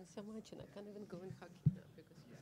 listen so much, and I can't even go and hug him now because he's like.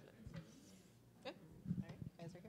Good. All right. Eyes are.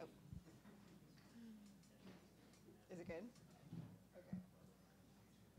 Oh. Is it good? Okay.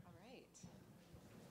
All right.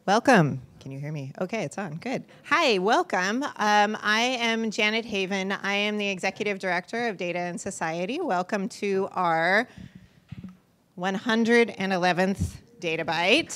Welcome. Can you hear me? Okay, it's on. Good. Hi, welcome. Um, I am Janet Haven. I am the Executive Director of Data and Society. Welcome to our 111th Data Bite.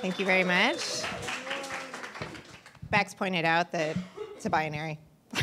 Thank you very much. Bex pointed out that it's a binary.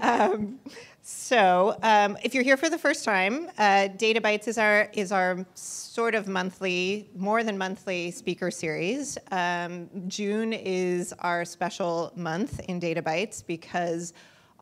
um, so, um, if you're here for the first time, uh, Data is our is our sort of monthly, more than monthly speaker series. Um, June is our special month in Data Bites because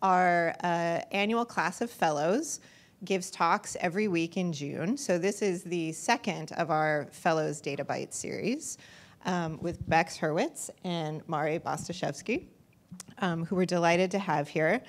our uh, annual class of fellows gives talks every week in June. So this is the second of our Fellows Data Bites series um, with Bex Hurwitz and Mari Bastashevski, um, who we're delighted to have here.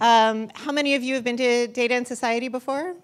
Um, how many of you have been to Data and Society before?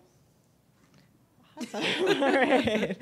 I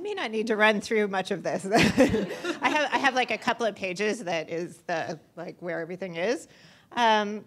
may not need to run through much of this. I have I have like a couple of pages that is the like where everything is. Um,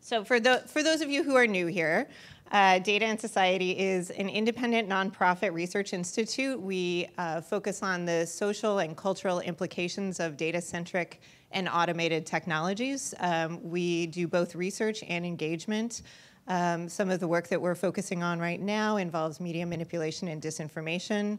so for the for those of you who are new here, uh, Data and Society is an independent nonprofit research institute. We uh, focus on the social and cultural implications of data centric and automated technologies. Um, we do both research and engagement. Um, some of the work that we're focusing on right now involves media manipulation and disinformation,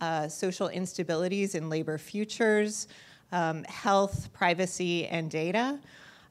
uh, social instabilities in labor futures, um, health, privacy, and data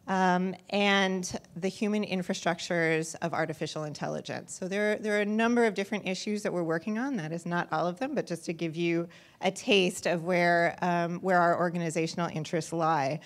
um, and the human infrastructures of artificial intelligence. So there, there are a number of different issues that we're working on. That is not all of them, but just to give you a taste of where, um, where our organizational interests lie.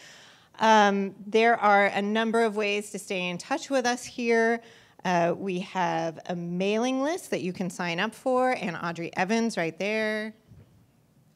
Um, there are a number of ways to stay in touch with us here. Uh, we have a mailing list that you can sign up for, and Audrey Evans right there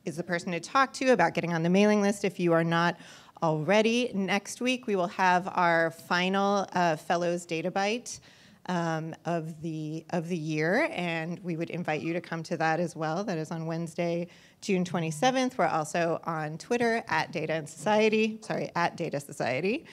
is the person to talk to about getting on the mailing list if you are not already. Next week, we will have our final uh, Fellows Data Bite um, of, the, of the year, and we would invite you to come to that as well. That is on Wednesday, June 27th. We're also on Twitter at Data and Society, sorry, at Data Society.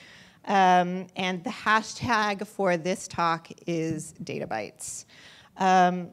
Um, and the hashtag for this talk is DataBites. Um,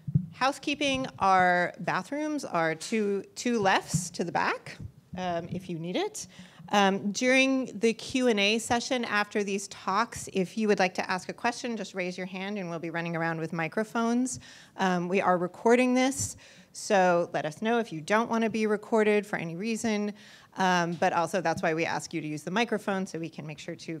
housekeeping, our bathrooms are two, two lefts to the back um, if you need it. Um, during the Q&A session after these talks, if you would like to ask a question, just raise your hand and we'll be running around with microphones. Um, we are recording this, so let us know if you don't want to be recorded for any reason. Um, but also that's why we ask you to use the microphone so we can make sure to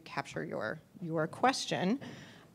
capture your, your question.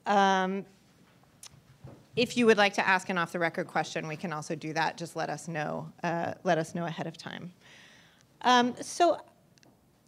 Um, if you would like to ask an off-the-record question, we can also do that. Just let us know. Uh, let us know ahead of time. Um, so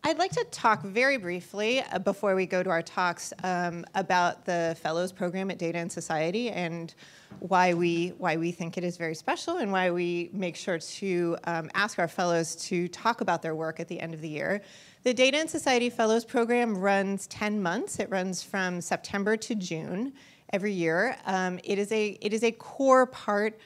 I'd like to talk very briefly uh, before we go to our talks um, about the Fellows Program at Data and Society and why we why we think it is very special and why we make sure to um, ask our fellows to talk about their work at the end of the year. The Data and Society Fellows Program runs 10 months. It runs from September to June every year. Um, it is a it is a core part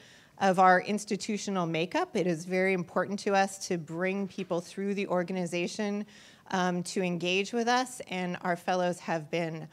of our institutional makeup. It is very important to us to bring people through the organization um, to engage with us, and our fellows have been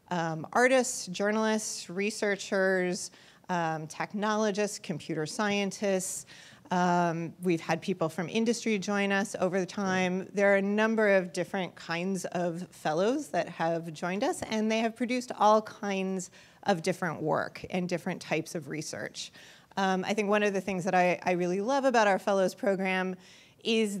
um, artists, journalists, researchers, um, technologists, computer scientists. Um, we've had people from industry join us over the time. There are a number of different kinds of fellows that have joined us, and they have produced all kinds of different work and different types of research. Um, I think one of the things that I, I really love about our fellows program is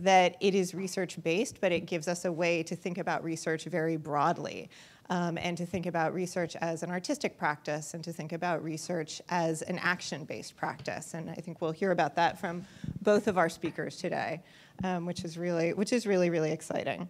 that it is research based, but it gives us a way to think about research very broadly. Um, and to think about research as an artistic practice and to think about research as an action based practice. And I think we'll hear about that from both of our speakers today, um, which is really, which is really, really exciting.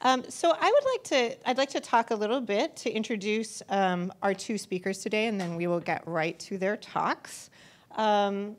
Um, so I would like to, I'd like to talk a little bit to introduce um, our two speakers today, and then we will get right to their talks. Um,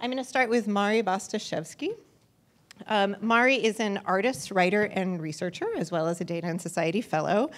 I'm going to start with Mari Bastashevski. Um, Mari is an artist, writer, and researcher, as well as a Data and Society Fellow.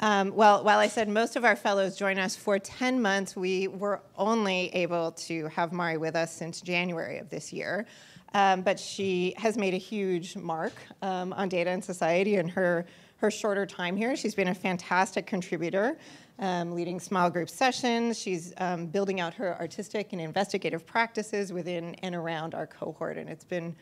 Um, well, while I said most of our fellows join us for 10 months, we were only able to have Mari with us since January of this year. Um, but she has made a huge mark um, on data and society in her, her shorter time here. She's been a fantastic contributor, um, leading small group sessions. She's um, building out her artistic and investigative practices within and around our cohort, and it's been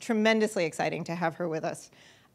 tremendously exciting to have her with us.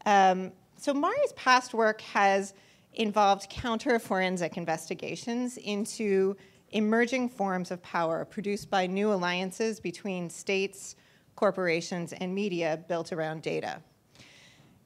Um, so Mari's past work has involved counter forensic investigations into emerging forms of power produced by new alliances between states, corporations, and media built around data.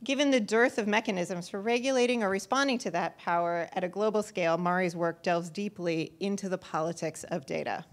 Given the dearth of mechanisms for regulating or responding to that power at a global scale, Mari's work delves deeply into the politics of data.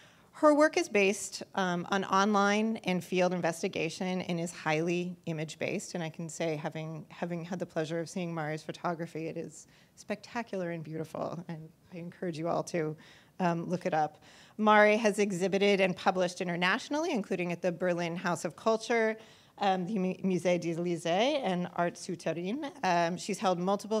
Her work is based um, on online and field investigation and is highly image-based. And I can say, having, having had the pleasure of seeing Mari's photography, it is spectacular and beautiful. And I encourage you all to um, look it up. Mari has exhibited and published internationally, including at the Berlin House of Culture, um, the Musée des and Art Souterrain. Um, she's held multiple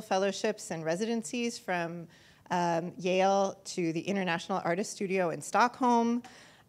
fellowships and residencies from um, Yale to the International Artist Studio in Stockholm.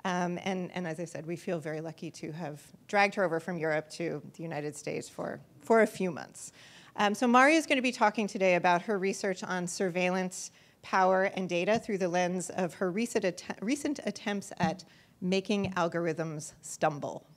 Um, and, and, as I said, we feel very lucky to have dragged her over from Europe to the United States for, for a few months. Um, so Mari is going to be talking today about her research on surveillance, power, and data through the lens of her recent, att recent attempts at making algorithms stumble.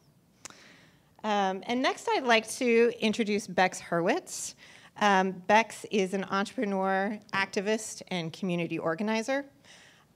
Um, and next I'd like to introduce Bex Hurwitz. Um, Bex is an entrepreneur, activist, and community organizer.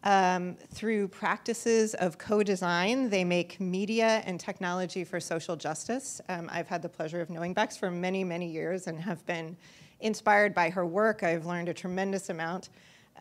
Um, through practices of co-design, they make media and technology for social justice. Um, I've had the pleasure of knowing Bex for many, many years and have been inspired by her work. I've learned a tremendous amount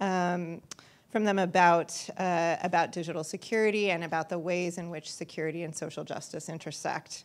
um, from them about, uh, about digital security and about the ways in which security and social justice intersect.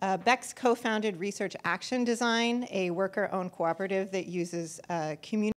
Uh, Bex co-founded Research Action Design, a worker-owned cooperative that uses uh, community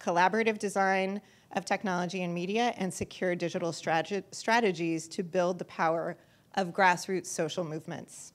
collaborative design of technology and media and secure digital strate strategies to build the power of grassroots social movements.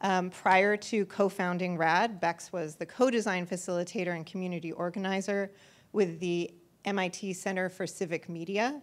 Um, prior to co-founding RAD, Bex was the co-design facilitator and community organizer with the MIT Center for Civic Media,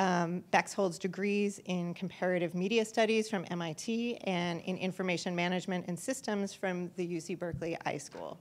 um, Bex holds degrees in comparative media studies from MIT and in information management and systems from the UC Berkeley iSchool.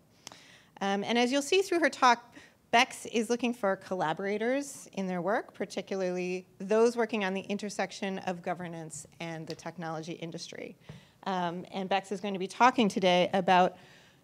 Um, and as you'll see through her talk, Bex is looking for collaborators in their work, particularly those working on the intersection of governance and the technology industry. Um, and Bex is going to be talking today about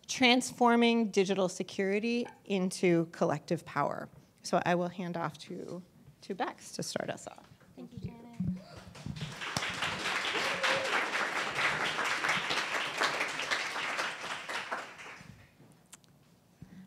transforming digital security into collective power. So I will hand off to to Bex to start us off. Thank, Thank you, Janet.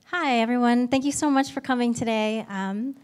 Hi, everyone. Thank you so much for coming today. Um,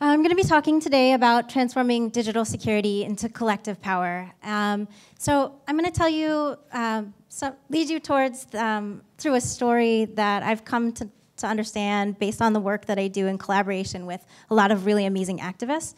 I'm going to be talking today about transforming digital security into collective power. Um, so I'm going to tell you, um, so lead you towards um, through a story that I've come to to understand based on the work that I do in collaboration with a lot of really amazing activists.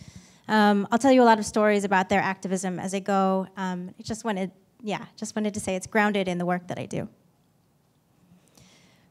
Um, I'll tell you a lot of stories about their activism as I go. Um, I just wanted, yeah, just wanted to say it's grounded in the work that I do.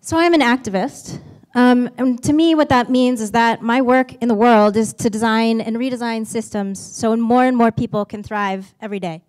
So I'm an activist. Um, and to me, what that means is that my work in the world is to design and redesign systems so more and more people can thrive every day.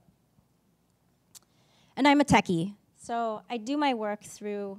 And I'm a techie. So I do my work through,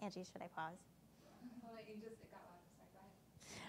Angie, should I pause?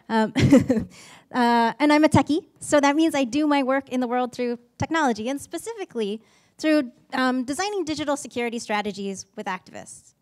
Um, uh, and I'm a techie, so that means I do my work in the world through technology, and specifically through um, designing digital security strategies with activists.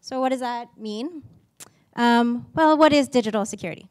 So what does that mean? Um, well, what is digital security?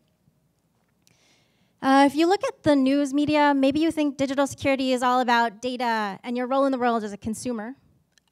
Uh, if you look at the news media, maybe you think digital security is all about data and your role in the world as a consumer.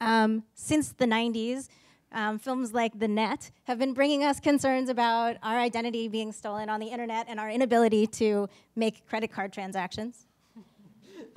Um, since the 90s, um, films like The Net have been bringing us concerns about our identity being stolen on the internet and our inability to make credit card transactions.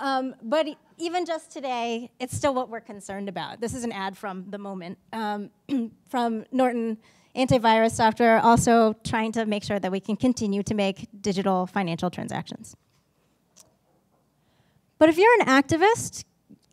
Um, but even just today, it's still what we're concerned about. This is an ad from the moment um, from Norton antivirus software, also trying to make sure that we can continue to make digital financial transactions. But if you're an activist,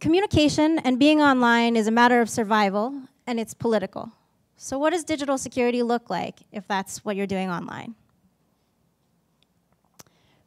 communication and being online is a matter of survival and it's political. So what does digital security look like if that's what you're doing online?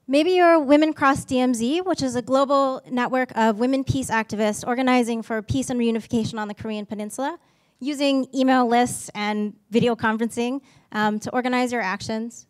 Maybe you're Women Cross DMZ, which is a global network of women peace activists organizing for peace and reunification on the Korean Peninsula, using email lists and video conferencing um, to organize your actions.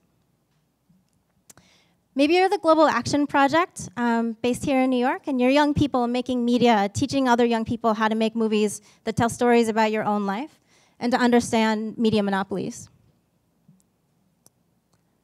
Maybe you're the Global Action Project um, based here in New York, and you're young people making media, teaching other young people how to make movies that tell stories about your own life and to understand media monopolies.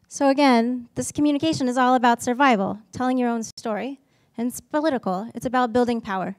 So again, this communication is all about survival, telling your own story, and it's political. It's about building power.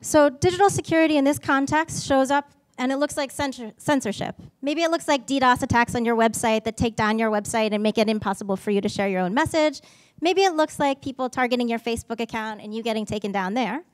So digital security in this context shows up and it looks like censorship. Maybe it looks like DDoS attacks on your website that take down your website and make it impossible for you to share your own message. Maybe it looks like people targeting your Facebook account and you getting taken down there.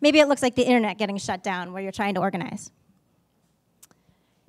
Maybe it looks like the internet getting shut down where you're trying to organize.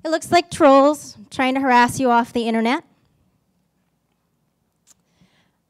It looks like trolls trying to harass you off the internet.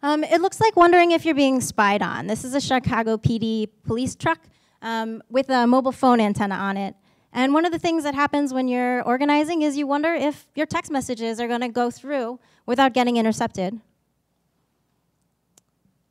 Um, it looks like wondering if you're being spied on. This is a Chicago PD police truck um, with a mobile phone antenna on it. And one of the things that happens when you're organizing is you wonder if your text messages are going to go through without getting intercepted.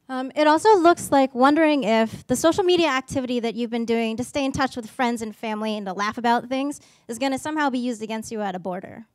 Um, it also looks like wondering if the social media activity that you've been doing to stay in touch with friends and family and to laugh about things is going to somehow be used against you at a border.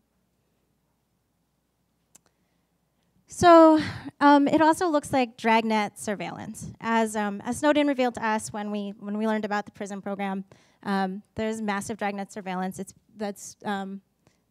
So um, it also looks like dragnet surveillance. As, um, as Snowden revealed to us when we, when we learned about the PRISM program, um, there's massive dragnet surveillance it's, that's, um,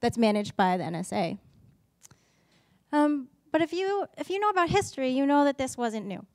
that's managed by the NSA. Um, but if you, if you know about history, you know that this wasn't new.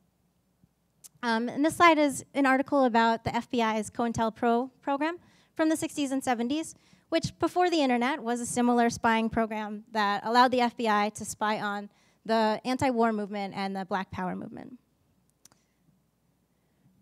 Um, and this slide is an article about the FBI's COINTELPRO program from the 60s and 70s, which before the internet was a similar spying program that allowed the FBI to spy on the anti-war movement and the black power movement.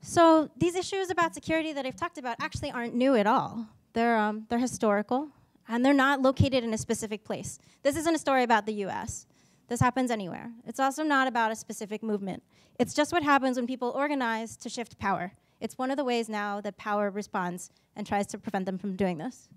So these issues about security that I've talked about actually aren't new at all. They're, um, they're historical, and they're not located in a specific place. This isn't a story about the US. This happens anywhere. It's also not about a specific movement. It's just what happens when people organize to shift power. It's one of the ways now that power responds and tries to prevent them from doing this.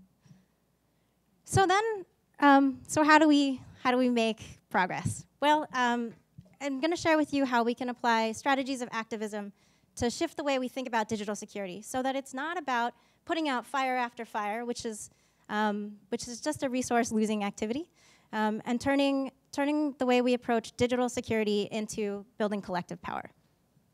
So then, um, so how do we how do we make progress? Well, um, I'm going to share with you how we can apply strategies of activism to shift the way we think about digital security, so that it's not about putting out fire after fire, which is um, which is just a resource losing activity, um, and turning turning the way we approach digital security into building collective power.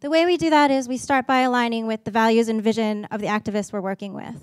The way we do that is we start by aligning with the values and vision of the activists we're working with.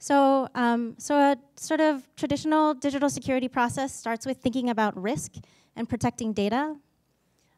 So, um, so a sort of traditional digital security process starts with thinking about risk and protecting data.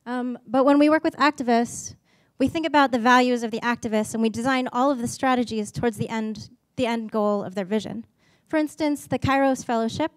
Um, but when we work with activists, we think about the values of the activists and we design all of the strategies towards the end, the end goal of their vision. For instance, the Kairos Fellowship,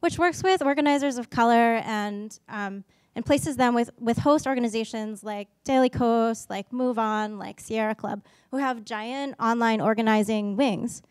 which works with organizers of color and, um, and places them with, with host organizations like Daily Kos, like Move On, like Sierra Club, who have giant online organizing wings.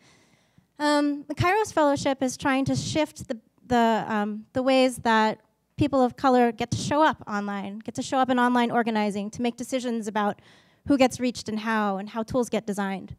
Um, the Kairos Fellowship is trying to shift the, the, um, the ways that people of color get to show up online, get to show up in online organizing, to make decisions about who gets reached and how, and how tools get designed.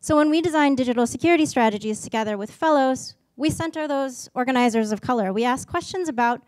So when we design digital security strategies together with fellows, we center those organizers of color. We ask questions about,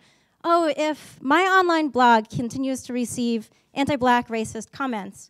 oh, if my online blog continues to receive anti-black racist comments,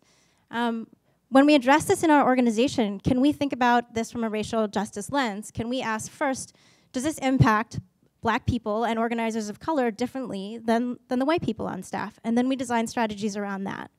um, when we address this in our organization, can we think about this from a racial justice lens? Can we ask first, does this impact black people and organizers of color differently than, than the white people on staff? And then we design strategies around that.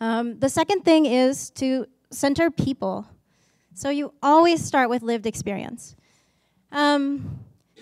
Um, the second thing is to center people. So you always start with lived experience. Um,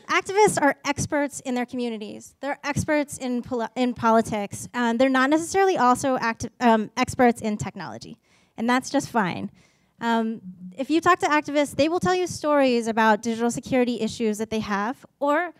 activists are experts in their communities. They're experts in, in politics. And they're not necessarily also um, experts in technology. And that's just fine. Um, if you talk to activists, they will tell you stories about digital security issues that they have, or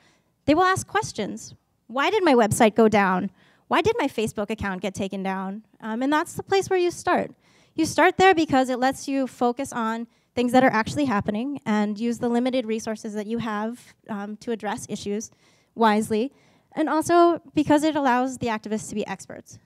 they will ask questions. Why did my website go down? why did my Facebook account get taken down? Um, and that's the place where you start. You start there because it lets you focus on things that are actually happening and use the limited resources that you have um, to address issues wisely, and also because it allows the activists to be experts.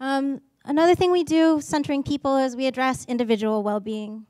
Um, another thing we do, centering people, is we address individual well-being.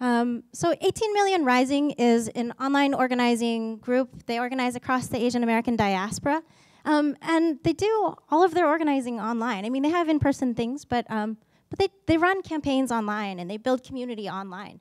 Um, so 18 Million Rising is an online organizing group. They organize across the Asian American diaspora. Um, and they do all of their organizing online. I mean, they have in-person things, but, um, but they, they run campaigns online and they build community online.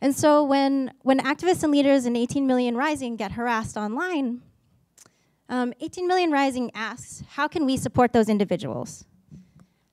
And so when, when activists and leaders in 18 Million Rising get harassed online, um, 18 Million Rising asks, how can we support those individuals?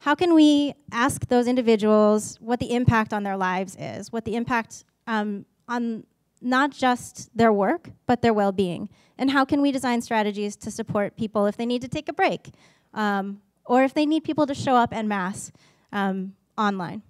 How can we ask those individuals what the impact on their lives is, what the impact um, on not just their work, but their well-being? And how can we design strategies to support people if they need to take a break, um, or if they need people to show up en masse um, online?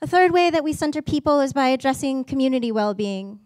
A third way that we center people is by addressing community well-being.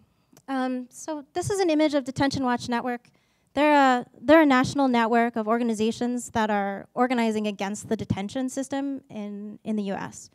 Um, so this is an image of Detention Watch Network. They're a, they're a national network of organizations that are organizing against the detention system in, in the US.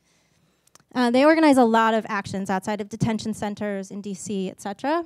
Uh, they organize a lot of actions outside of detention centers in DC, et cetera.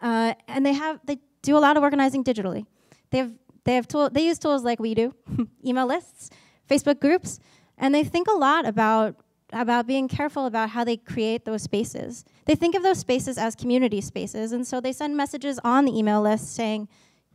Uh, and they, have, they do a lot of organizing digitally. They, have, they, have tool, they use tools like we do, email lists, Facebook groups, and they think a lot about about being careful about how they create those spaces. They think of those spaces as community spaces, and so they send messages on the email list saying,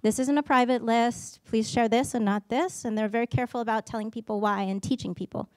this isn't a private list, please share this and not this, and they're very careful about telling people why and teaching people.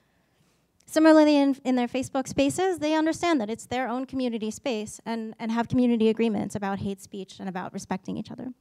Similarly, in, in their Facebook spaces, they understand that it's their own community space and, and have community agreements about hate speech and about respecting each other.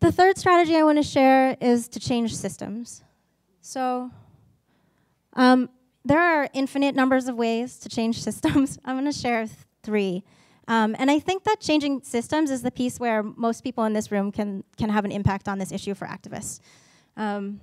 The third strategy I want to share is to change systems. So um, there are infinite numbers of ways to change systems. I'm going to share three. Um, and I think that changing systems is the piece where most people in this room can, can have an impact on this issue for activists. Um,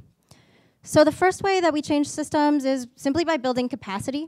so the first way that we change systems is simply by building capacity,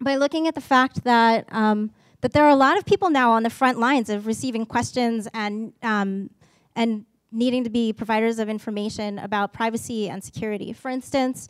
by looking at the fact that, um, that there are a lot of people now on the front lines of receiving questions and, um, and needing to be providers of information about privacy and security. For instance,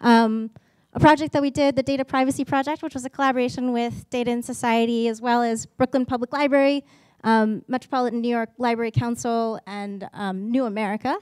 um, a project that we did, the Data Privacy Project, which was a collaboration with Data and Society, as well as Brooklyn Public Library, um, Metropolitan New York Library Council, and um, New America,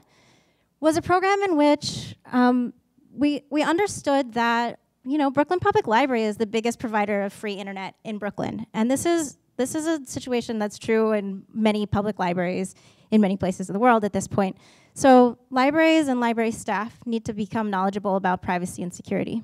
was a program in which um, we, we understood that you know, Brooklyn Public Library is the biggest provider of free internet in Brooklyn. And this is, this is a situation that's true in many public libraries in many places of the world at this point. So libraries and library staff need to become knowledgeable about privacy and security.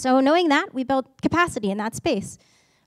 So knowing that, we built capacity in that space.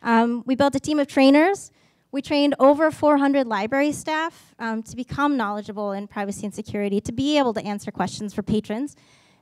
Um, we built a team of trainers. We trained over 400 library staff um, to become knowledgeable in privacy and security, to be able to answer questions for patrons.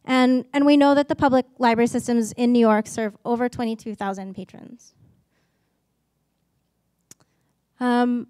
And, and we know that the public library systems in New York serve over 22,000 patrons. Um,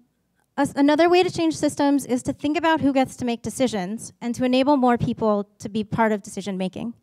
another way to change systems is to think about who gets to make decisions and to enable more people to be part of decision making.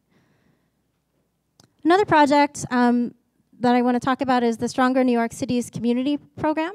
Another project um, that I want to talk about is the Stronger New York City's community program,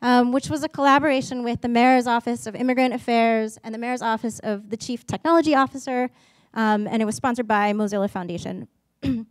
um, which was a collaboration with the Mayor's Office of Immigrant Affairs and the Mayor's Office of the Chief Technology Officer, um, and it was sponsored by Mozilla Foundation.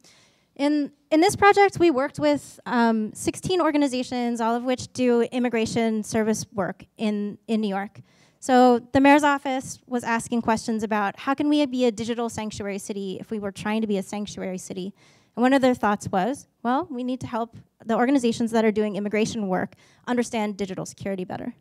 In, in this project, we worked with um, 16 organizations, all of which do immigration service work in, in New York. So the mayor's office was asking questions about how can we be a digital sanctuary city if we were trying to be a sanctuary city? And one of their thoughts was, well, we need to help the organizations that are doing immigration work understand digital security better.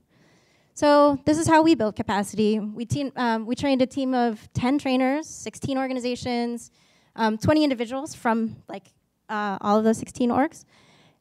So this is how we build capacity. We, um, we trained a team of 10 trainers, 16 organizations, um, 20 individuals from like uh, all of those 16 orgs.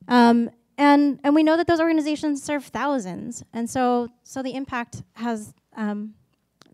Um, and, and we know that those organizations serve thousands. And so, so the impact has, um,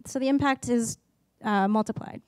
so the impact is uh, multiplied.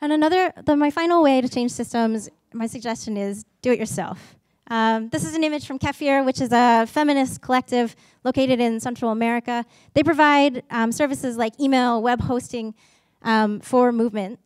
And another, the, my final way to change systems, my suggestion is do it yourself. Um, this is an image from Kefir, which is a feminist collective located in Central America. They provide um, services like email, web hosting, um, for movement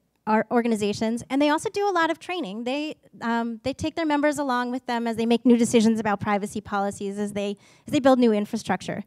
organizations, and they also do a lot of training. They um, they take their members along with them as they make new decisions about privacy policies, as they as they build new infrastructure.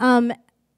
Um,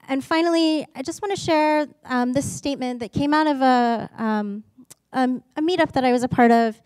and finally, I just want to share um, this statement that came out of a, um, um, a meetup that I was a part of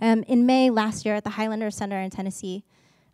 um, in May last year at the Highlander Center in Tennessee.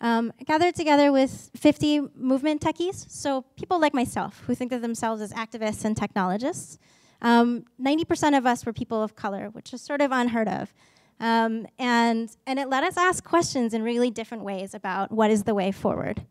Um, gathered together with 50 movement techies, so people like myself who think of themselves as activists and technologists. Um, 90% of us were people of color, which is sort of unheard of. Um, and, and it let us ask questions in really different ways about what is the way forward.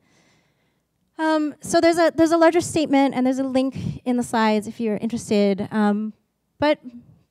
Um, so there's a, there's a larger statement, and there's a link in the slides if you're interested. Um, but,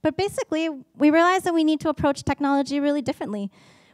but basically, we realized that we need to approach technology really differently.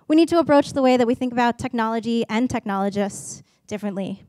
We need to approach the way that we think about technology and technologists differently.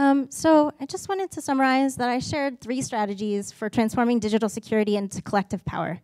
Um, so I just wanted to summarize that I shared three strategies for transforming digital security into collective power.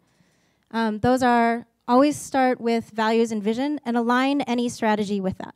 Um, those are always start with values and vision and align any strategy with that.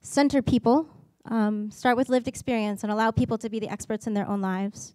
Center people, um, start with lived experience and allow people to be the experts in their own lives.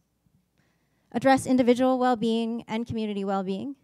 Address individual well-being and community well-being.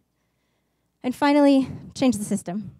And finally, change the system.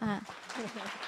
Uh,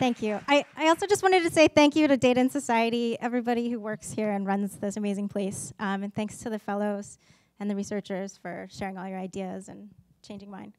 Thank you. I, I also just wanted to say thank you to Data and Society, everybody who works here and runs this amazing place. Um, and thanks to the fellows and the researchers for sharing all your ideas and changing mine.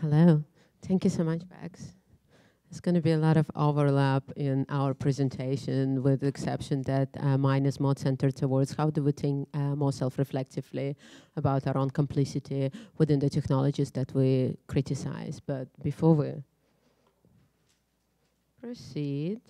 Hello. Thank you so much, Bex. Going to be a lot of overlap in our presentation, with the exception that uh, mine is more centered towards how do we think uh, more self-reflectively about our own complicity within the technologies that we criticize. But before we proceed,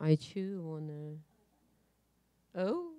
I too want to... Oh,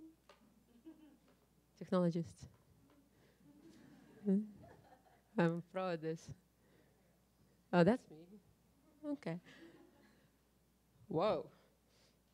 Technologist. I'm proud of this. Oh, that's me. Okay. Whoa.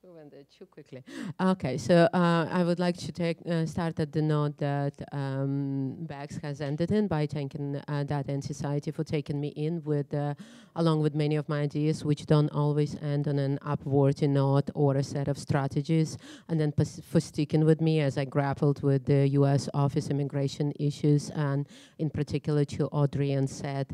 We went there too quickly. Okay, so uh, I would like to take uh, start at the note that um, has ended in by thanking uh, Data and Society for taking me in with, uh, along with many of my ideas, which don't always end on an upward note or a set of strategies, and then for sticking with me as I grappled with the U.S. Office immigration issues, and in particular to Audrey and Seth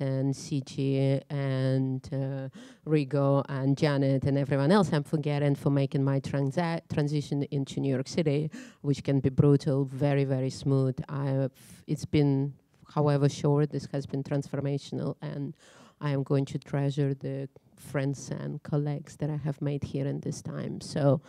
and CG and uh, Rigo and Janet and everyone else I'm forgetting for making my transa transition into New York City, which can be brutal, very, very smooth. I've, it's been, however short, this has been transformational, and I am going to treasure the friends and colleagues that I have made here in this time. So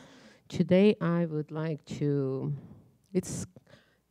today I would like to, it's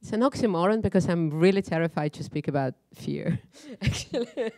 it's an oxymoron because I'm really terrified to speak about fear, actually.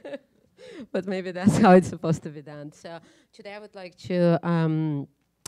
but maybe that's how it's supposed to be done. So today I would like to um,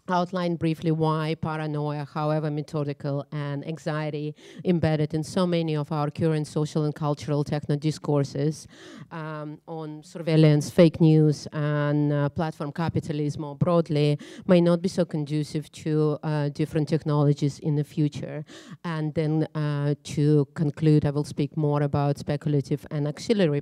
outline briefly why paranoia, however methodical, and anxiety embedded in so many of our current social and cultural techno discourses um, on surveillance, fake news, and uh, platform capitalism more broadly may not be so conducive to uh, different technologies in the future. And then uh, to conclude, I will speak more about speculative and auxiliary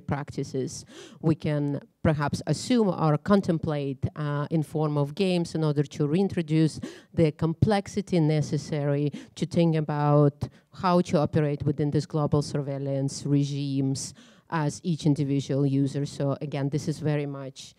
practices we can perhaps assume or contemplate uh, in form of games in order to reintroduce the complexity necessary to think about how to operate within this global surveillance regimes as each individual user. So again, this is very much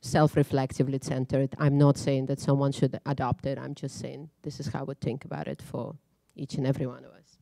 self-reflectively centered. I'm not saying that someone should adopt it. I'm just saying this is how would think about it for each and every one of us.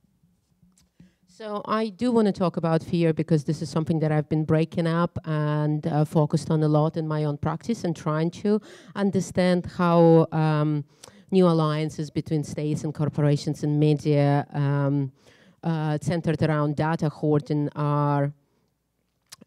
So I do want to talk about fear because this is something that I've been breaking up and uh, focused on a lot in my own practice and trying to understand how um, new alliances between states and corporations and media um, uh, centered around data hoarding are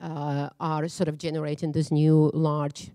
uh, are sort of generating this new large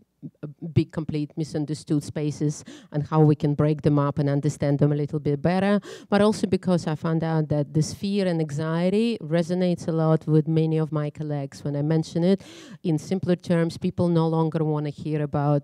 big, complete, misunderstood spaces and how we can break them up and understand them a little bit better. But also because I found out that this fear and anxiety resonates a lot with many of my colleagues when I mention it. In simpler terms, people no longer want to hear about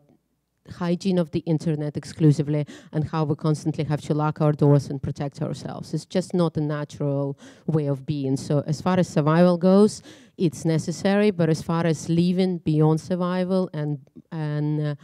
hygiene of the internet exclusively and how we constantly have to lock our doors and protect ourselves. It's just not a natural way of being. So as far as survival goes, it's necessary, but as far as living beyond survival and and uh,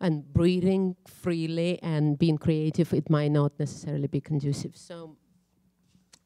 and breathing freely and being creative, it might not necessarily be conducive. So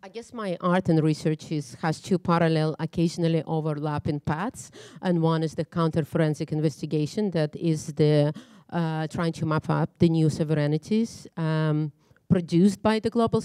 I guess my art and research is, has two parallel, occasionally overlapping paths. And one is the counter-forensic investigation that is the uh, trying to map up the new sovereignties um, produced by the global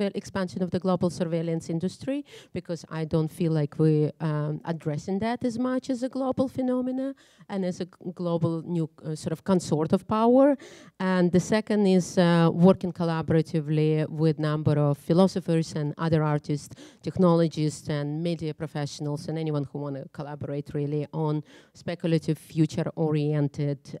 expansion of the global surveillance industry because I don't feel like we're um, addressing that as much as a global phenomena and as a global new uh, sort of consort of power. And the second is uh, working collaboratively with a number of philosophers and other artists, technologists and media professionals and anyone who want to collaborate really on speculative future-oriented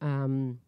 um,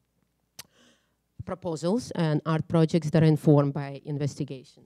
proposals and art projects that are informed by investigation.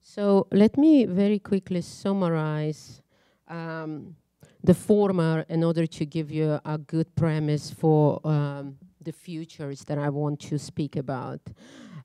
So let me very quickly summarize um, the former in order to give you a good premise for um, the futures that I want to speak about.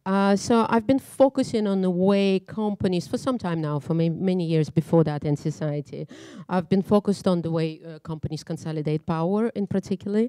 Uh, so I've been focusing on the way companies for some time now, for many years before that in society. I've been focused on the way uh, companies consolidate power, in particular,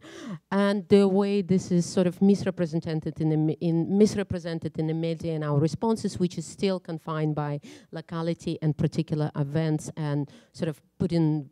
and the way this is sort of misrepresented in the in misrepresented in the media and our responses, which is still confined by locality and particular events, and sort of put in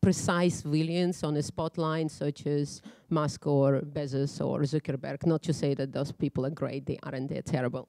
precise villains on a spotlight, such as Musk or Bezos or Zuckerberg. Not to say that those people are great, they aren't, they're terrible.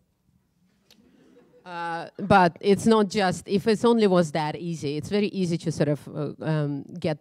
Uh, but it's not just if it only was that easy. It's very easy to sort of uh, um, get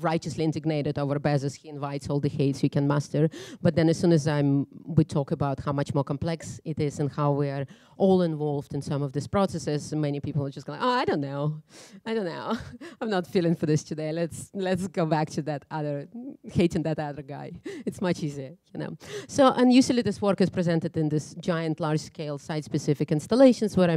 righteously indignated over Bezos. He invites all the hates you can muster. But then as soon as I'm, we talk about how much more complex it is and how we are all involved in some of these processes, many people are just going, "Oh, I don't know, I don't know. I'm not feeling for this today. Let's let's go back to that other hating that other guy. It's much easier, you know." So and usually this work is presented in this giant, large-scale, site-specific installations where I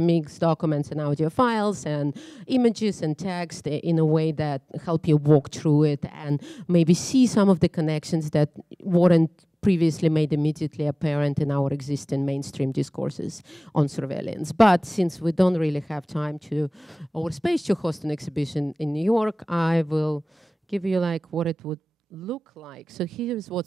mix documents and audio files and images and text in a way that help you walk through it and maybe see some of the connections that weren't previously made immediately apparent in our existing mainstream discourses on surveillance. But since we don't really have time to or space to host an exhibition in New York, I will give you like what it would look like. So here's what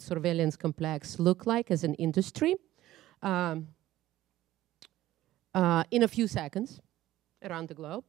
surveillance complex look like as an industry. Um, uh, in a few seconds around the globe.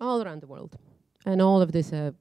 All around the world. And all of these uh,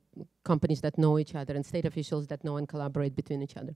companies that know each other and state officials that know and collaborate between each other.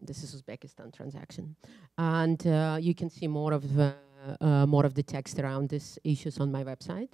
This is Uzbekistan transaction. And uh, you can see more of, uh, uh, more of the text around these issues on my website.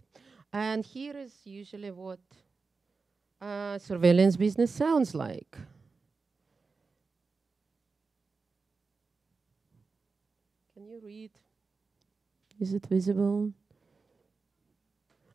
And here is usually what uh, surveillance business sounds like. Can you read? Is it visible?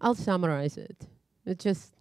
I'll summarize it. It just,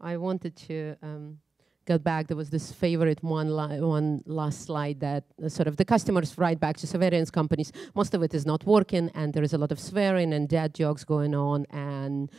I wanted to um, get back. There was this favorite one, one last slide that uh, sort of the customers write back to surveillance companies. Most of it is not working, and there is a lot of swearing and dad jokes going on, and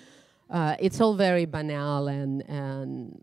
uh, it's all very banal and, and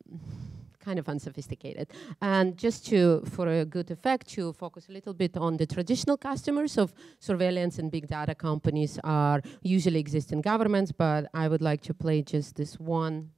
kind of unsophisticated. And just to, for a good effect, to focus a little bit on the traditional customers of surveillance and big data companies are usually existing governments, but I would like to play just this one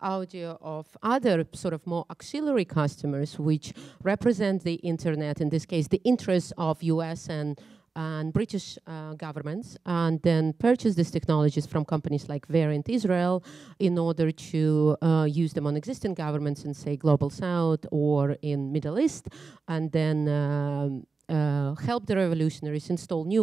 audio of other sort of more auxiliary customers which represent the internet, in this case, the interests of US and and British uh, governments and then purchase these technologies from companies like Verint Israel in order to uh, use them on existing governments in, say, Global South or in Middle East, and then um, uh, help the revolutionaries install new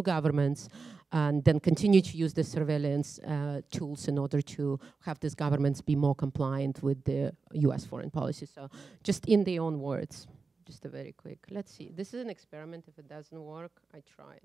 governments and then continue to use the surveillance uh, tools in order to have these governments be more compliant with the US foreign policy. So just in their own words just a very quick. Let's see. This is an experiment. If it doesn't work, I tried.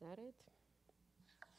Is that it?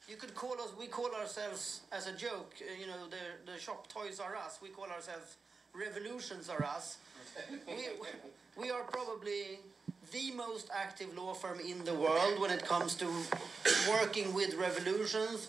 You could call us, we call ourselves, as a joke, uh, you know, the, the shop Toys Are Us, we call ourselves Revolutions Are Us. we, we are probably the most active law firm in the world when it comes to working with revolutions.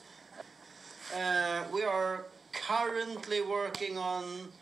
Uh, we are currently working on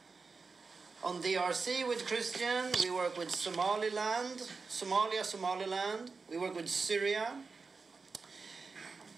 on DRC with Christian, we work with Somaliland, Somalia, Somaliland. We work with Syria.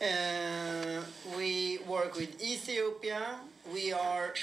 Uh, we work with Ethiopia. We are,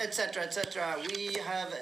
etc., uh, etc. Et we have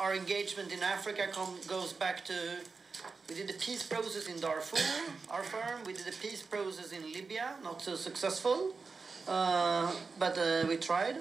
our engagement in Africa goes back to we did the peace process in Darfur, our firm. We did the peace process in Libya, not so successful. uh, but uh, we tried.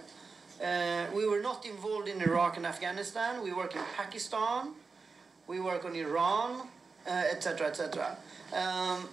Uh, we were not involved in Iraq and Afghanistan. We work in Pakistan. We work on Iran, etc., etc. Um,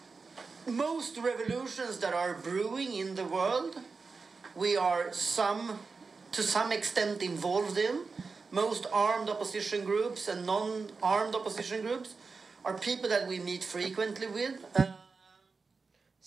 most revolutions that are brewing in the world, we are some, to some extent involved in. Most armed opposition groups and non-armed opposition groups are people that we meet frequently with. Uh,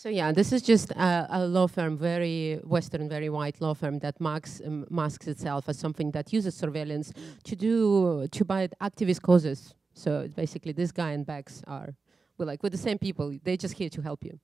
so yeah, this is just a, a, law firm, very Western, very white law firm that masks, um, masks itself as something that uses surveillance to do to buy activist causes. So basically, this guy and Bex are we're like we're the same people. They're just here to help you.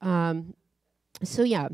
Um, so yeah,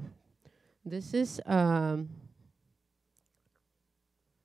this is um,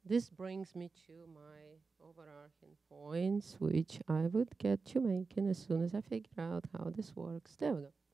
this brings me to my overarching points, which I would get to making as soon as I figure out how this works. There we go.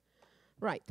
Right.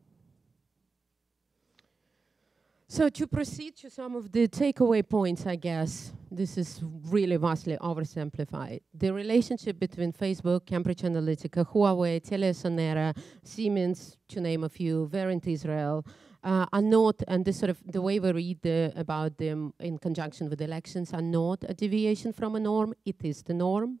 So to proceed to some of the takeaway points, I guess, this is really vastly oversimplified. The relationship between Facebook, Cambridge Analytica, Huawei, TeliaSonera, Siemens, to name a few, Verint Israel, uh, are not, and this sort of the way we read the, about them in conjunction with elections are not a deviation from a norm, it is the norm.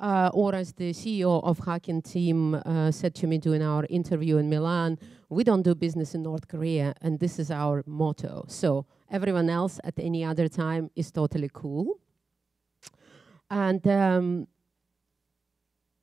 Uh, or as the CEO of Hacking Team uh, said to me during our interview in Milan, we don't do business in North Korea, and this is our motto. So everyone else at any other time is totally cool. And um,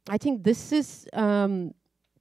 I think this is um,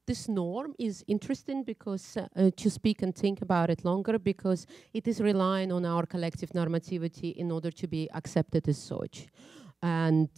this norm is interesting because uh, to speak and think about it longer because it is relying on our collective normativity in order to be accepted as such. And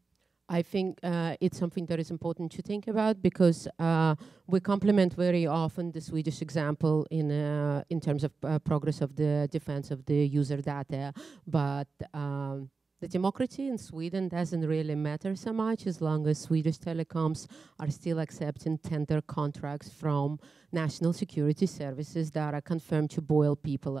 I think uh, it's something that is important to think about because uh, we compliment very often the Swedish example in uh, in terms of uh, progress of the defense of the user data, but um, the democracy in Sweden doesn't really matter so much as long as Swedish telecoms are still accepting tender contracts from national security services that are confirmed to boil people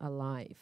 alive.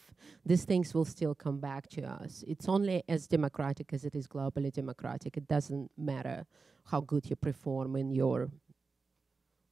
These things will still come back to us. It's only as democratic as it is globally democratic. It doesn't matter how good you perform in your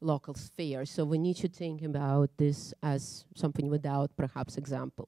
local sphere. So we need to think about this as something without perhaps example.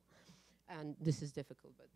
And this is difficult, but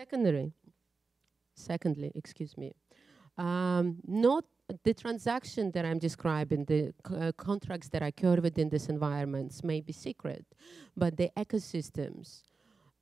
Secondary, secondly, excuse me, um, not the transaction that I'm describing, the uh, contracts that occur within these environments may be secret, but the ecosystems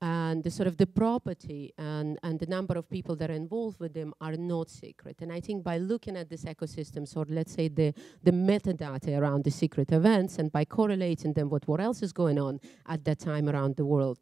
and the sort of the property and, and the number of people that are involved with them are not secret. And I think by looking at these ecosystems, or let's say the, the metadata around the secret events, and by correlating them with what else is going on at that time around the world,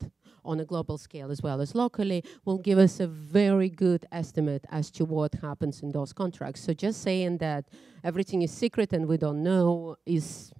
on a global scale as well as locally will give us a very good estimate as to what happens in those contracts. So just saying that everything is secret and we don't know is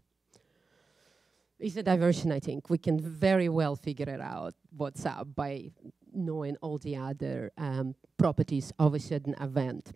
is a diversion, I think. We can very well figure it out what's up by knowing all the other um, properties of a certain event.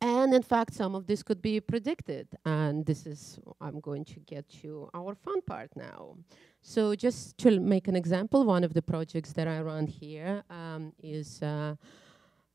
And in fact, some of this could be predicted. And this is, I'm going to get to our fun part now. So just to make an example, one of the projects that I run here um, is uh,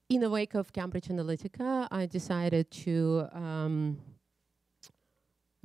in the wake of Cambridge Analytica, I decided to um,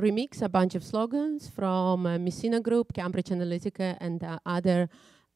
remix a bunch of slogans from uh, Messina Group, Cambridge Analytica, and uh, other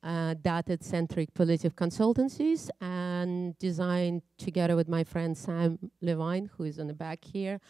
uh, data-centric political consultancies and designed together with my friend Sam Levine, who is on the back here,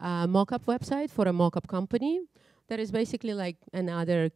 a mock-up website for a mock-up company that is basically like another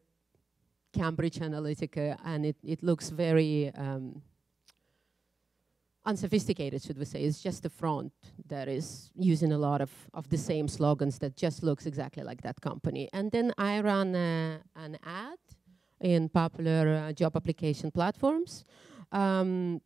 Cambridge Analytica, and it, it looks very um, unsophisticated, should we say. It's just the front that is using a lot of, of the same slogans that just looks exactly like that company. And then I run uh, an ad in popular uh, job application platforms, um,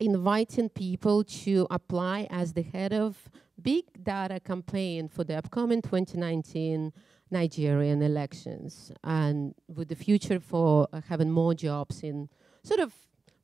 inviting people to apply as the head of big data campaign for the upcoming 2019 Nigerian elections and with the future for uh, having more jobs in sort of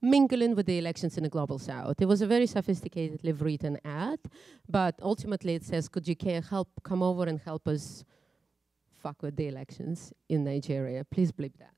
mingling with the elections in the global south. It was a very sophisticatedly written ad, but ultimately it says, could you help come over and help us fuck with the elections in Nigeria? Please bleep that.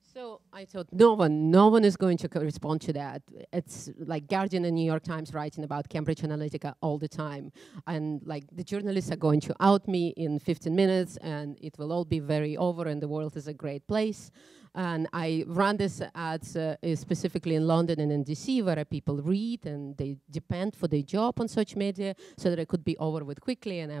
So I thought no one, no one is going to respond to that. It's like Guardian and New York Times writing about Cambridge Analytica all the time, and like the journalists are going to out me in 15 minutes, and it will all be very over, and the world is a great place. And I run this ads uh, specifically in London and in DC, where people read and they depend for their job on such media, so that it could be over with quickly, and I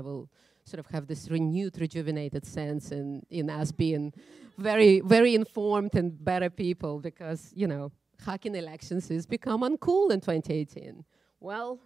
will sort of have this renewed, rejuvenated sense in, in us being very, very informed and better people because, you know, hacking elections has become uncool in 2018. Well,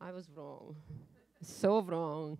I was wrong. so wrong.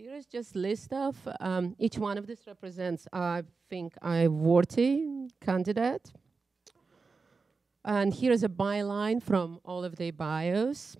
Here is just list of, um, each one of this represents, I think, a worthy candidate. And here is a byline from all of their bios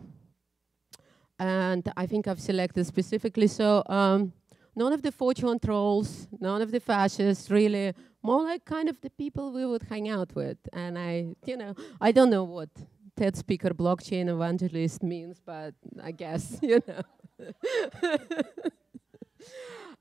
and I think I've selected specifically. So um, none of the fortune trolls, none of the fascists, really, more like kind of the people we would hang out with. And I, you know, I don't know what TED speaker blockchain evangelist means, but I guess, you know.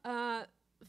uh,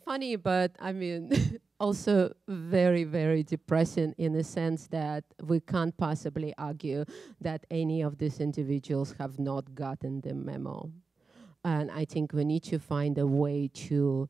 funny, but I mean, also very, very depressing in the sense that we can't possibly argue that any of these individuals have not gotten the memo. And I think we need to find a way to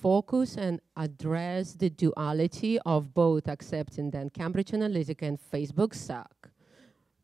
focus and address the duality of both accepting that Cambridge Analytica and Facebook suck,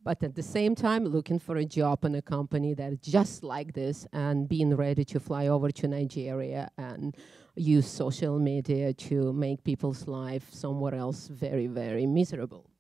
but at the same time looking for a job in a company that is just like this and being ready to fly over to Nigeria and use social media to make people's life somewhere else very, very miserable.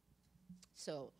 So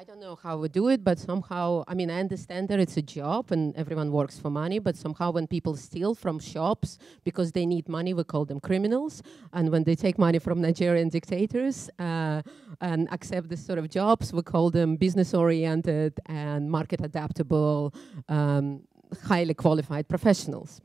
I don't know how we do it, but somehow, I mean, I understand that it's a job and everyone works for money, but somehow when people steal from shops because they need money, we call them criminals. And when they take money from Nigerian dictators uh, and accept this sort of jobs, we call them business oriented and market adaptable, um, highly qualified professionals.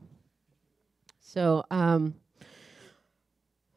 So um,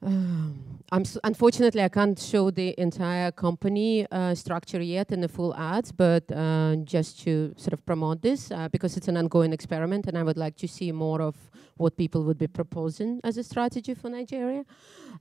I'm unfortunately I can't show the entire company uh, structure yet in the full ads, but uh, just to sort of promote this uh, because it's an ongoing experiment, and I would like to see more of what people would be proposing as a strategy for Nigeria,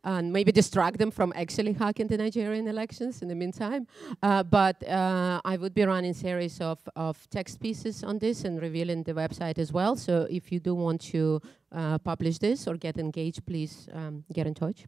and maybe distract them from actually hacking the Nigerian elections in the meantime. Uh, but uh, I would be running series of of text pieces on this and revealing the website as well. So if you do want to uh, publish this or get engaged, please um, get in touch.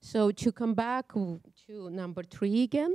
So to come back to number three again.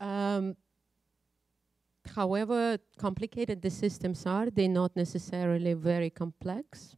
Um, however complicated the systems are, they're not necessarily very complex.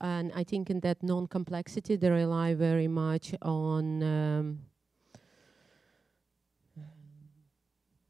And I think in that non-complexity, they rely very much on. Um,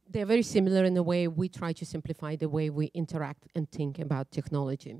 they're very similar in the way we try to simplify the way we interact and think about technology.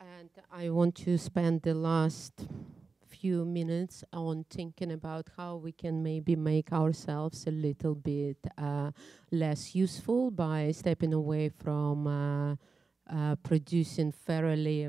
And I want to spend the last few minutes on thinking about how we can maybe make ourselves a little bit uh, less useful by stepping away from uh, uh, producing fairly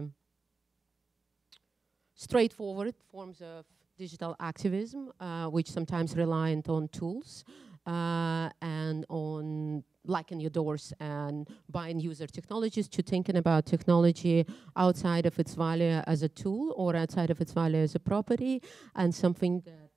straightforward forms of digital activism, uh, which sometimes reliant on tools uh, and on locking your doors and buying user technologies to thinking about technology outside of its value as a tool or outside of its value as a property and something that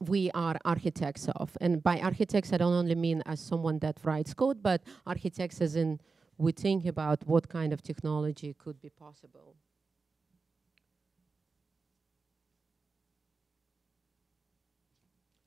we are architects of. And by architects, I don't only mean as someone that writes code, but architects as in we think about what kind of technology could be possible.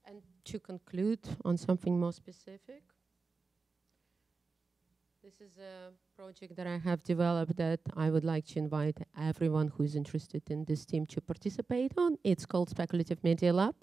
And to conclude on something more specific, this is a project that I have developed that I would like to invite everyone who is interested in this team to participate on. It's called Speculative Media Lab.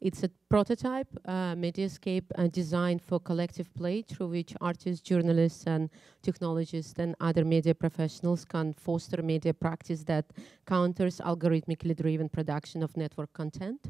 It's a prototype uh, mediascape uh, designed for collective play through which artists, journalists, and technologists and other media professionals can foster media practice that counters algorithmically driven production of network content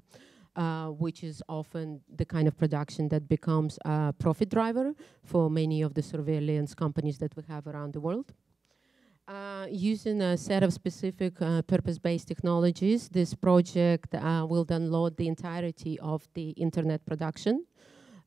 uh, which is often the kind of production that becomes a profit driver for many of the surveillance companies that we have around the world. Uh, using a set of specific uh, purpose-based technologies, this project uh, will download the entirety of the internet production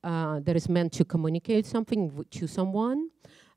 uh, that is meant to communicate something to someone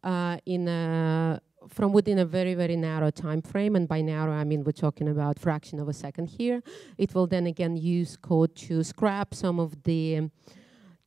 uh, in a from within a very, very narrow time frame, and by narrow I mean we're talking about fraction of a second here. It will then again use code to scrap some of the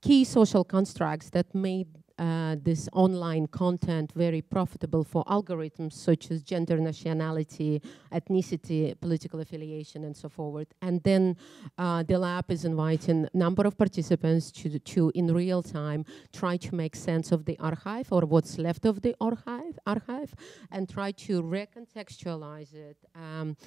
key social constructs that made uh, this online content very profitable for algorithms such as gender, nationality, ethnicity, political affiliation, and so forth. And then uh, the lab is inviting a number of participants to, to, in real time, try to make sense of the archive or what's left of the archive, archive and try to recontextualize it. Um,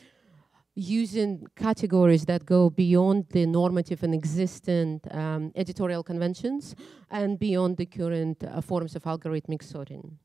using categories that go beyond the normative and existent um, editorial conventions and beyond the current uh, forms of algorithmic sorting.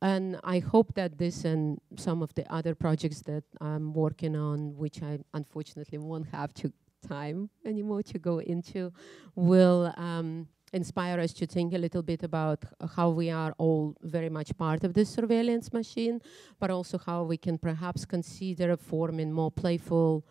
And I hope that this and some of the other projects that I'm working on, which I unfortunately won't have to time anymore to go into, will um, inspire us to think a little bit about how we are all very much part of this surveillance machine, but also how we can perhaps consider forming more playful,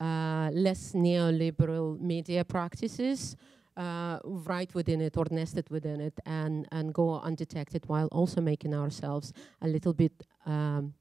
uh, less neoliberal media practices uh, right within it or nested within it and, and go undetected while also making ourselves a little bit um,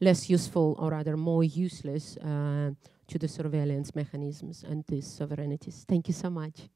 less useful or rather more useless uh, to the surveillance mechanisms and these sovereignties. Thank you so much.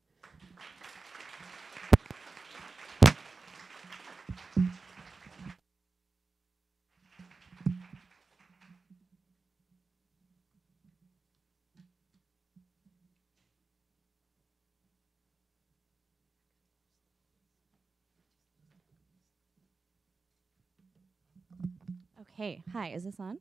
Okay, hi, is this on?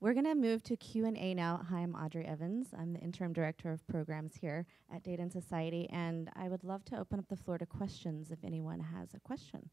We're gonna move to Q&A now. Hi, I'm Audrey Evans. I'm the Interim Director of Programs here at Data and Society, and I would love to open up the floor to questions if anyone has a question.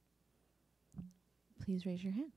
Please raise your hand.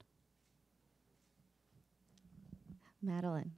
Madeline.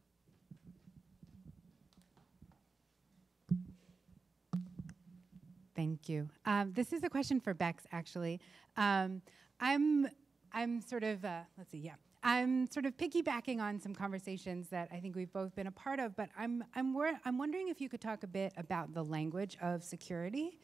Thank you. Um, this is a question for Bex, actually. Um, I'm, I'm sort of, uh, let's see, yeah. I'm sort of piggybacking on some conversations that I think we've both been a part of, but I'm, I'm, wor- I'm wondering if you could talk a bit about the language of security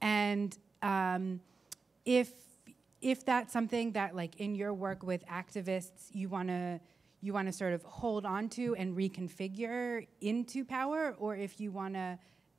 and um, if, if that's something that like in your work with activists you want to you want to sort of hold on to and reconfigure into power or if you want to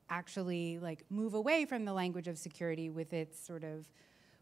actually like move away from the language of security with its sort of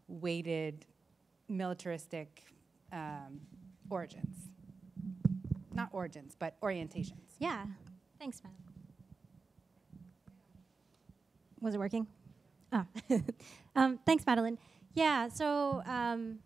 weighted militaristic um, origins. Not origins, but orientations. Yeah. Thanks, Matt. Was it working? Oh. um, thanks, Madeline. Yeah, so um,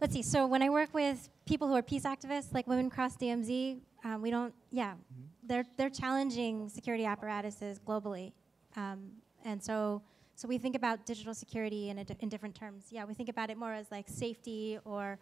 let's see. So when I work with people who are peace activists, like Women Cross DMZ, um, we don't, yeah, mm-hmm. they're, they're challenging security apparatuses globally. Um, and so, so we think about digital security in, in different terms. Yeah, we think about it more as like safety or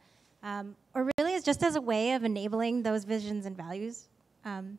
um, or really as just as a way of enabling those visions and values um,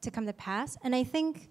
to come to pass. And I think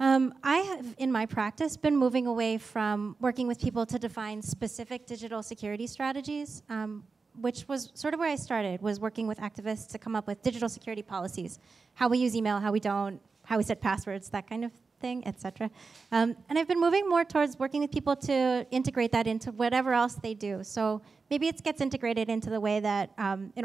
um, I have, in my practice, been moving away from working with people to define specific digital security strategies, um, which was sort of where I started, was working with activists to come up with digital security policies, how we use email, how we don't, how we set passwords, that kind of thing, etc. Um, and I've been moving more towards working with people to integrate that into whatever else they do. So maybe it gets integrated into the way that um, an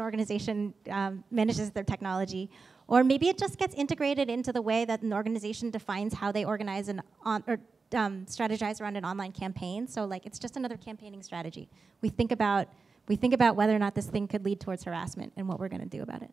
organization um, manages their technology, or maybe it just gets integrated into the way that an organization defines how they organize and on, or um, strategize around an online campaign. So like it's just another campaigning strategy. We think about we think about whether or not this thing could lead towards harassment and what we're going to do about it.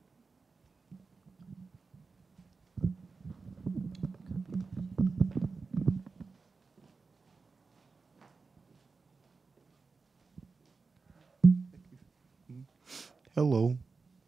Hello.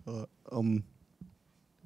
Uh, um,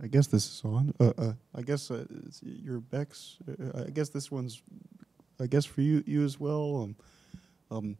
I guess this is on. Uh, uh, I guess uh, your Bex. Uh, I guess this one's. I guess for you, you as well. Um, um,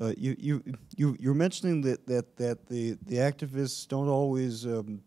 uh, you you you you're mentioning that that that the the activists don't always um,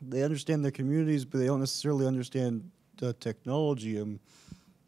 they understand their communities, but they don't necessarily understand the technology. Um,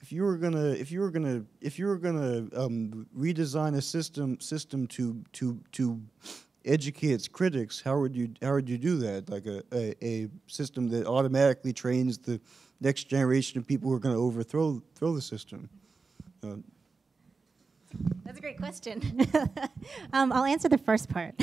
if you were gonna if you were gonna if you were gonna um, redesign a system system to to to educate its critics, how would you how would you do that? Like a, a, a system that automatically trains the next generation of people who are going to overthrow throw the system. Uh, That's a great question. um, I'll answer the first part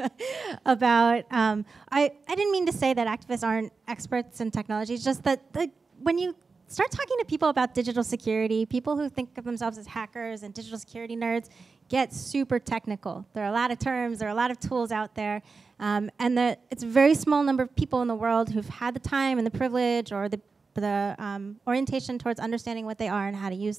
about. Um, I I didn't mean to say that activists aren't experts in technology. It's just that the, when you start talking to people about digital security, people who think of themselves as hackers and digital security nerds get super technical. There are a lot of terms, there are a lot of tools out there, um, and the, it's a very small number of people in the world who've had the time and the privilege or the, the um, orientation towards understanding what they are and how to use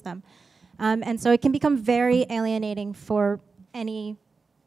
them. Um, and so it can become very alienating for any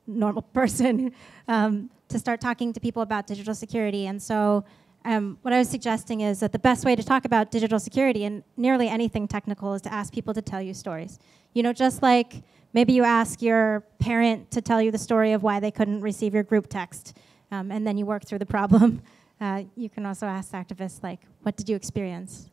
normal person um, to start talking to people about digital security. And so um, what I was suggesting is that the best way to talk about digital security and nearly anything technical is to ask people to tell you stories. You know, just like maybe you ask your parent to tell you the story of why they couldn't receive your group text, um, and then you work through the problem. Uh, you can also ask activists, like, what did you experience?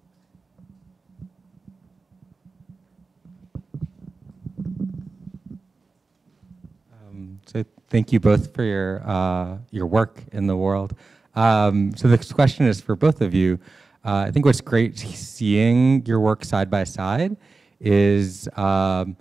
Um, so thank you both for your uh, your work in the world. Um, so this question is for both of you. Uh, I think what's great seeing your work side by side is um,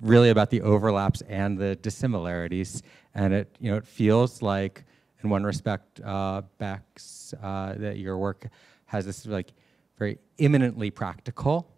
really about the overlaps and the dissimilarities, and it you know it feels like in one respect, uh, Bex, uh, that your work has this like very imminently practical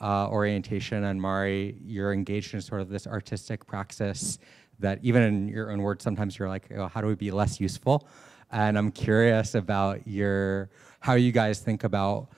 uh, orientation, and Mari, you're engaged in sort of this artistic praxis that even in your own words, sometimes you're like, oh, how do we be less useful? And I'm curious about your how you guys think about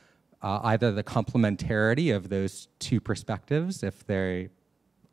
uh, either the complementarity of those two perspectives, if they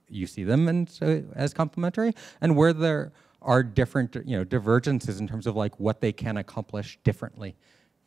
you see them and so, as complementary, and where there are different you know divergences in terms of like what they can accomplish differently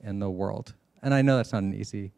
in the world. And I know that's not an easy.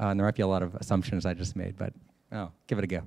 Uh, and there might be a lot of assumptions I just made, but oh, give it a go.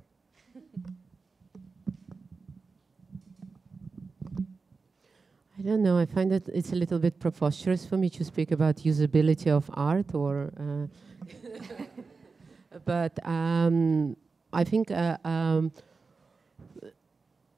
I don't know. I find that it's a little bit preposterous for me to speak about usability of art, or. Uh, but um, I think uh, um,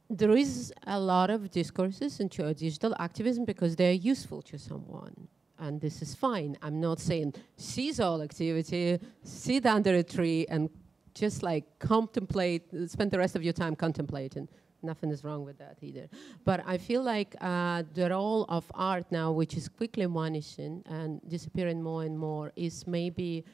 there is a lot of discourses into digital activism because they're useful to someone. And this is fine. I'm not saying cease all activity, sit under a tree, and just like contemplate, spend the rest of your time contemplating nothing is wrong with that either. But I feel like uh, the role of art now, which is quickly vanishing and disappearing more and more, is maybe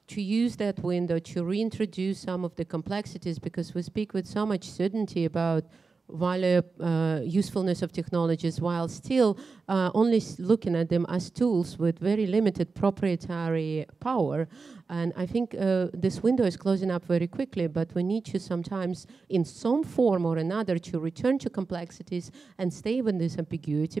to use that window to reintroduce some of the complexities because we speak with so much certainty about value, uh, usefulness of technologies while still uh, only looking at them as tools with very limited proprietary power. And I think uh, this window is closing up very quickly, but we need to sometimes, in some form or another, to return to complexities and stay with this ambiguity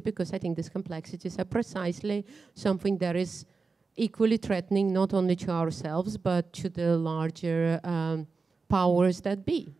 because I think these complexities are precisely something that is equally threatening not only to ourselves but to the larger um, powers that be.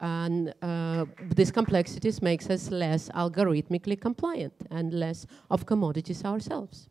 And uh, these complexities makes us less algorithmically compliant and less of commodities ourselves.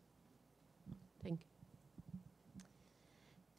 Thank you.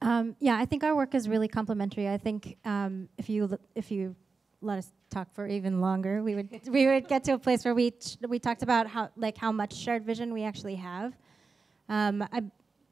Um, yeah, I think our work is really complementary. I think um, if you if you let us talk for even longer, we would we would get to a place where we we talked about how like how much shared vision we actually have. Um, I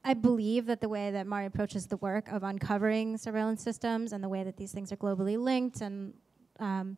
I believe that the way that Mari approaches the work of uncovering surveillance systems and the way that these things are globally linked and um,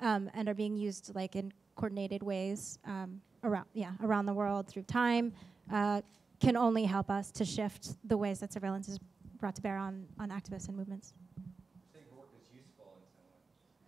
um, and are being used like in coordinated ways um, around yeah around the world through time uh, can only help us to shift the ways that surveillance is brought to bear on on activists and movements.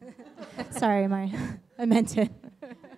Sorry, Mari. I meant it.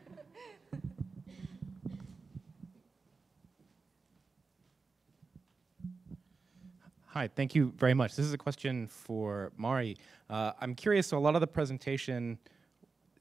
Hi, thank you very much. This is a question for Mari. Uh, I'm curious, so a lot of the presentation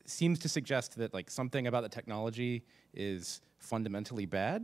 seems to suggest that like something about the technology is fundamentally bad.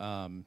Um,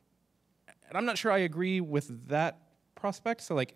and I'm not sure I agree with that prospect. So like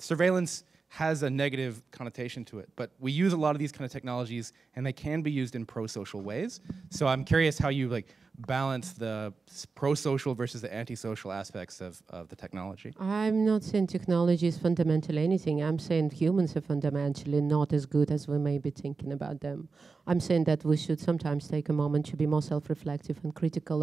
surveillance has a negative connotation to it, but we use a lot of these kind of technologies and they can be used in pro-social ways. So I'm curious how you like balance the pro-social versus the anti-social aspects of, of the technology? I'm not saying technology is fundamentally anything. I'm saying humans are fundamentally not as good as we may be thinking about them. I'm saying that we should sometimes take a moment to be more self reflective and critical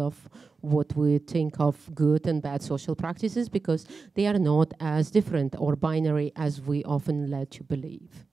of what we think of good and bad social practices because they are not as different or binary as we often led to believe.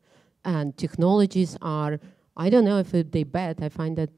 And technologies are, I don't know if it- they bad, I find that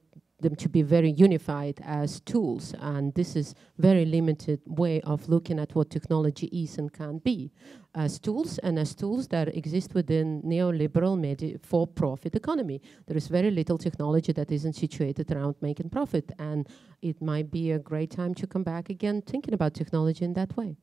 them to be very unified as tools and this is very limited way of looking at what technology is and can be. As tools and as tools that exist within neoliberal for-profit economy. There is very little technology that isn't situated around making profit and it might be a great time to come back again thinking about technology in that way.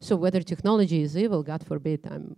So whether technology is evil god forbid i'm,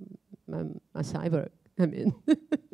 I'm a cyber i mean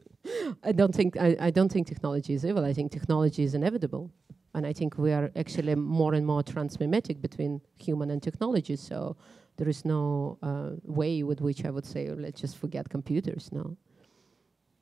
I don't think I, I don't think technology is evil. I think technology is inevitable, and I think we are actually more and more transmimetic between human and technology. So there is no uh, way with which I would say, oh, let's just forget computers. No.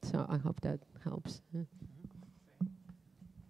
So I hope that helps. Yeah.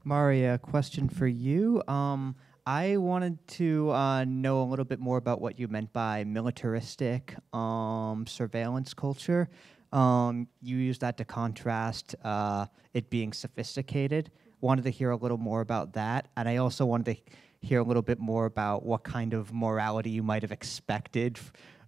Maria, question for you. Um, I wanted to uh, know a little bit more about what you meant by militaristic um, surveillance culture. Um, you used that to contrast uh, it being sophisticated. Wanted to hear a little more about that, and I also wanted to hear a little bit more about what kind of morality you might have expected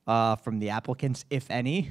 uh, from the applicants, if any.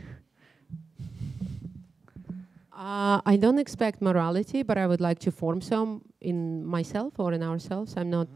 Uh, I don't expect morality, but I would like to form some in myself or in ourselves. I'm not.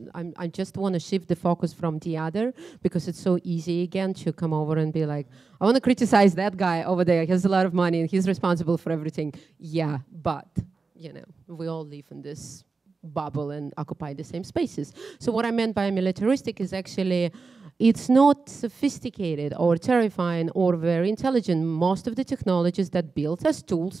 I'm, I just want to shift the focus from the other because it's so easy again to come over and be like, I want to criticize that guy over there. He has a lot of money and he's responsible for everything. Yeah, but you know, we all live in this bubble and occupy the same spaces. So what I meant by militaristic is actually it's not sophisticated or terrifying or very intelligent. Most of the technologies that built as tools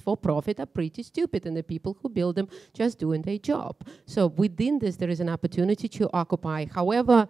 for profit are pretty stupid, and the people who build them just doing their job. So within this, there is an opportunity to occupy, however,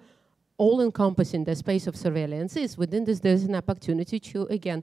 all-encompassing the space of surveillance is. Within this, there's an opportunity to again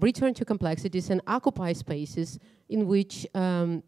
return to complexities and occupy spaces in which um,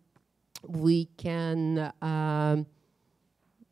we can. Um,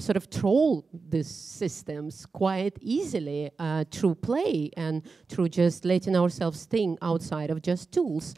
sort of troll these systems quite easily uh, through play and through just letting ourselves think outside of just tools.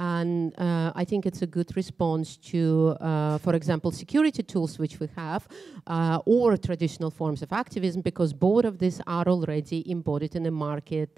And uh, I think it's a good response to, uh, for example, security tools which we have, uh, or traditional forms of activism, because both of these are already embodied in the market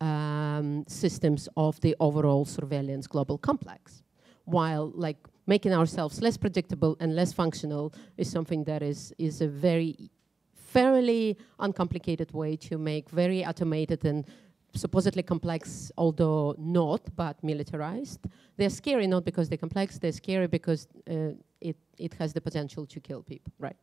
um, systems of the overall surveillance global complex. While like making ourselves less predictable and less functional is something that is, is a very fairly uncomplicated way to make very automated and supposedly complex, although not, but militarized. They're scary not because they're complex, they're scary because uh, it, it has the potential to kill people, right?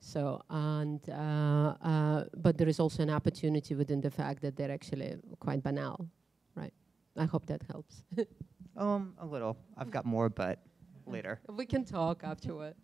So, and, uh, uh, but there is also an opportunity within the fact that they're actually quite banal, right? I hope that helps. Um, a little. I've got more, but later. we can talk afterwards.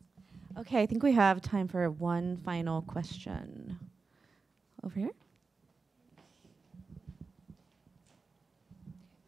Okay, I think we have time for one final question. Over here.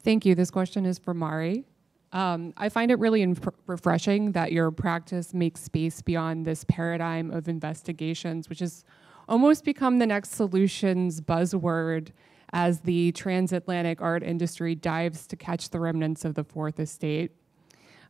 Thank you. This question is for Mari. Um, I find it really inf- refreshing that your practice makes space beyond this paradigm of investigations, which has almost become the next solutions buzzword as the transatlantic art industry dives to catch the remnants of the fourth estate.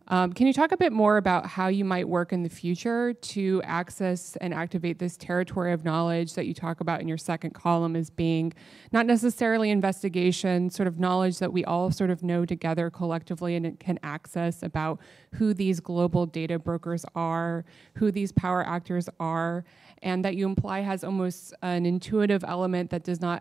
Um, can you talk a bit more about how you might work in the future to access and activate this territory of knowledge that you talk about in your second column as being not necessarily investigation, sort of knowledge that we all sort of know together collectively and can access about who these global data brokers are, who these power actors are, and that you imply has almost an intuitive element that does not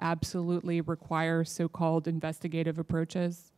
absolutely require so called investigative approaches?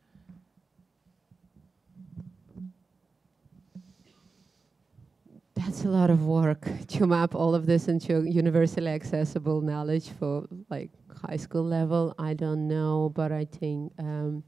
That's a lot of work to map all of this into universally accessible knowledge for like high school level. I don't know, but I think um,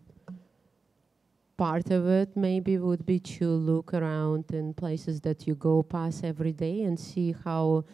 part of it maybe would be to look around in places that you go past every day and see how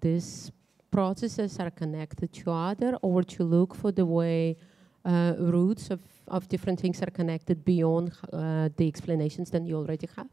these processes are connected to other, or to look for the way uh, roots of, of different things are connected beyond uh, the explanations that you already have.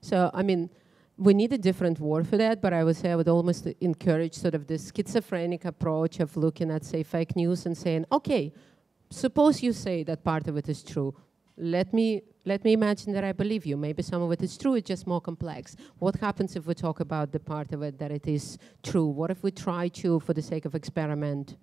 So, I mean, we need a different word for that, but I would say I would almost encourage sort of this schizophrenic approach of looking at, say, fake news and saying, okay, suppose you say that part of it is true. Let me let me imagine that I believe you. Maybe some of it is true, it's just more complex. What happens if we talk about the part of it that it is true? What if we try to, for the sake of experiment,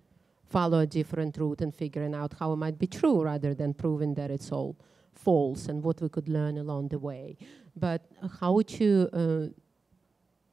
follow a different route and figuring out how it might be true rather than proving that it's all false and what we could learn along the way. But how to uh,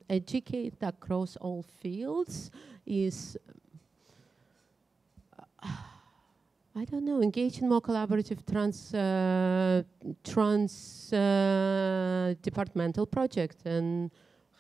educate across all fields is I don't know, engage in more collaborative trans, uh, trans uh, departmental project and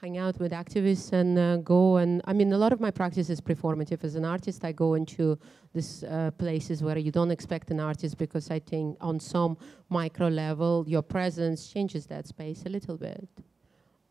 hang out with activists and uh, go and, I mean, a lot of my practice is performative. As an artist, I go into these uh, places where you don't expect an artist because I think on some micro level, your presence changes that space a little bit.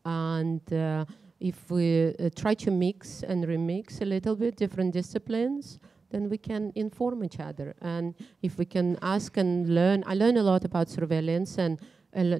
And uh, if we uh, try to mix and remix a little bit different disciplines, then we can inform each other. And if we can ask and learn, I learn a lot about surveillance and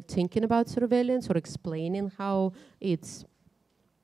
thinking about surveillance or explaining how it's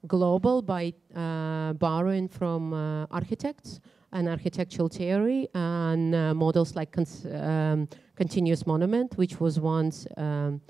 global by uh, borrowing from uh, architects and architectural theory and uh, models like um, continuous monument, which was once um,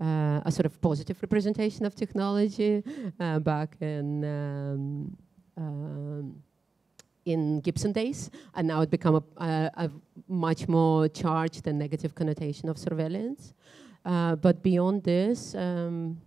a sort of positive representation of technology back in um, um in Gibson days, and now it become a, a, a much more charged and negative connotation of surveillance. Uh, but beyond this, um,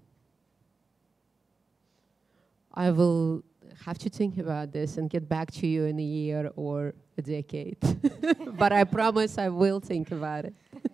I will have to think about this and get back to you in a year or a decade. but I promise I will think about it.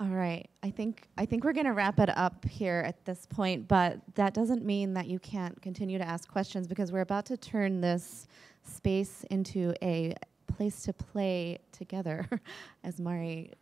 All right. I think I think we're going to wrap it up here at this point, but that doesn't mean that you can't continue to ask questions because we're about to turn this space into a place to play together as Mari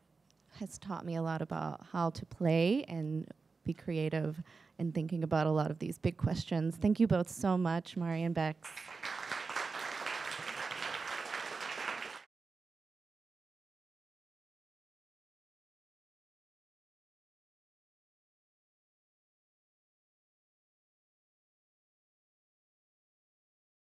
has taught me a lot about how to play and be creative and thinking about a lot of these big questions. Thank you both so much, Mari and Bex.